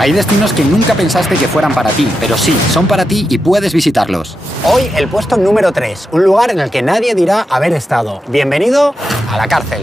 Hay destinos que nunca pensaste que fueran para ti, pero sí, son para ti y puedes visitarlos. Hoy el puesto número 3, un lugar en el que nadie dirá haber estado. Bienvenido a la cárcel.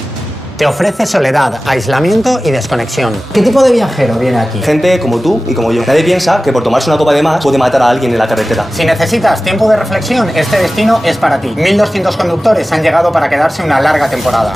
Te ofrece soledad, aislamiento y desconexión. ¿Qué tipo de viajero viene aquí? Gente como tú y como yo. Nadie piensa que por tomarse una copa de más puede matar a alguien en la carretera. Si necesitas tiempo de reflexión, este destino es para ti. 1.200 conductores han llegado para quedarse una larga temporada.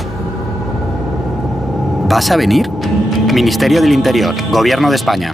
¿Vas a venir? Ministerio del Interior, Gobierno de España.